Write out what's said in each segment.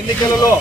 ఎన్నికలలో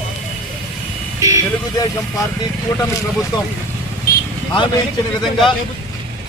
తెలుగుదేశం పార్టీ కూటమి ప్రభుత్వం హామీ ఇచ్చిన విధంగా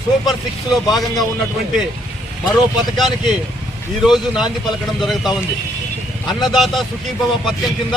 సూపర్ సిక్స్లో భాగంగా ఉన్నటువంటి మరో పథకానికి ఈరోజు నాంది పలకడం జరుగుతూ ఉంది. అన్నదాత సుఖీభవ పథకం కింద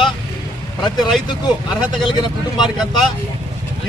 ప్రతి రైతుకు అర్హత కలిగిన కుటుంబానికంతా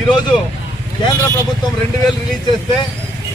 ఈరోజు కేంద్ర ప్రభుత్వం రెండు వేలు రిలీజ్ చేస్తే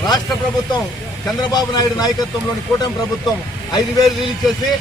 రాష్ట్ర ప్రభుత్వం చంద్రబాబు నాయుడు నాయకత్వంలోని కూటమి ప్రభుత్వం ఐదు వేలు రిలీజ్ చేసి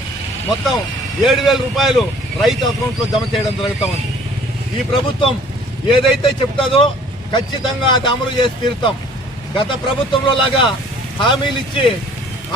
మొత్తం ఏడు వేల రూపాయలు రైతు అకౌంట్లో జమ చేయడం జరుగుతూ ఉంది. ఈ ప్రభుత్వం ఏదైతే చెప్తాదో ఖచ్చితంగా అది అమలు చేసి తీరుతాం. గత ప్రభుత్వంలో లాగా హామీలు ఇచ్చి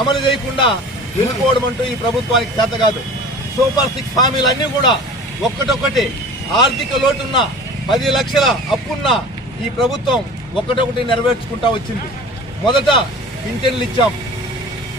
అమలు చేయకుండా వెళ్ళిపోవడం అంటూ ఈ ప్రభుత్వానికి చేత కాదు. సూపర్ సిక్స్ హామీలన్నీ కూడా ఒక్కటొక్కటి ఆర్థిక లోటున్న పది లక్షల అప్పున్న ఈ ప్రభుత్వం ఒకటొకటి నెరవేర్చుకుంటా వచ్చింది. మొదట పింఛన్లు ఇచ్చాం.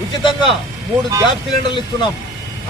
ఉచితంగా మూడు గ్యాస్ సిలిండర్లు ఇస్తున్నాం.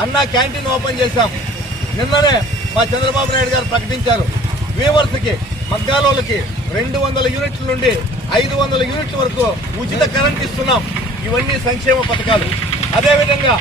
అన్న క్యాంటీన్ ఓపెన్ చేశాం. నిన్ననే మా చంద్రబాబు నాయుడు గారు ప్రకటించారు. వీవర్స్కి మగ్గాలోలకి రెండు వందల యూనిట్ల నుండి ఐదు వందల యూనిట్ల వరకు ఉచిత కరెంట్ ఇస్తున్నాం. ఇవన్నీ సంక్షేమ పథకాలు. అదేవిధంగా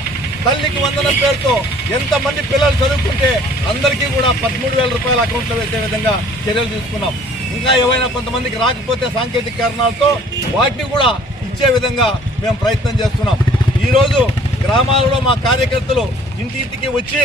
తల్లికి వందనం పేరుతో ఎంతమంది పిల్లలు చదువుకుంటే అందరికీ కూడా పదమూడు వేల రూపాయల అకౌంట్లో వేసే విధంగా చర్యలు తీసుకున్నాం. ఇంకా ఏవైనా కొంతమందికి రాకపోతే సాంకేతిక కారణాలతో వాటిని కూడా ఇచ్చే విధంగా మేము ప్రయత్నం చేస్తున్నాం. ఈరోజు గ్రామాలలో మా కార్యకర్తలు ఇంటింటికి వచ్చి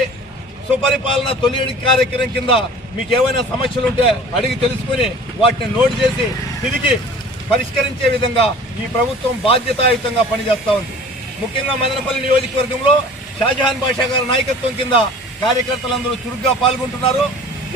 సుపరిపాలన తొలి కార్యక్రమం కింద మీకు ఏమైనా సమస్యలు ఉంటే అడిగి తెలుసుకుని వాటిని నోట్ చేసి తిరిగి పరిష్కరించే విధంగా ఈ ప్రభుత్వం బాధ్యతాయుతంగా పనిచేస్తూ ఉంది. ముఖ్యంగా మదనపల్లి నియోజకవర్గంలో షాజహాన్ బాషా గారి నాయకత్వం కింద కార్యకర్తలందరూ చురుగ్గా పాల్గొంటున్నారు.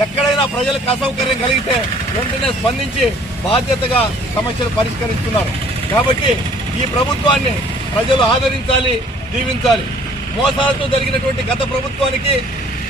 ఎక్కడైనా ప్రజలకు అసౌకర్యం కలిగితే వెంటనే స్పందించి బాధ్యతగా సమస్యలు పరిష్కరిస్తున్నారు. కాబట్టి ఈ ప్రభుత్వాన్ని ప్రజలు ఆదరించాలి దీవించాలి మోసాలతో జరిగినటువంటి గత ప్రభుత్వానికి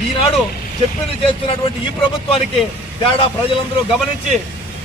ఈనాడు చెప్పింది చేస్తున్నటువంటి ఈ ప్రభుత్వానికి తేడా ప్రజలందరూ గమనించి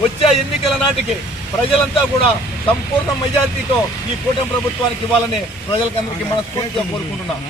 వచ్చే ఎన్నికల నాటికి ప్రజలంతా కూడా సంపూర్ణ మెజార్టీతో ఈ కూటమి ప్రభుత్వానికి ఇవ్వాలని ప్రజలకందరికీ మనస్ఫూర్తిగా కోరుకుంటున్నాం.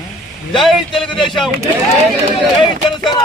జై తెలుగుదేశం! జై జనసేన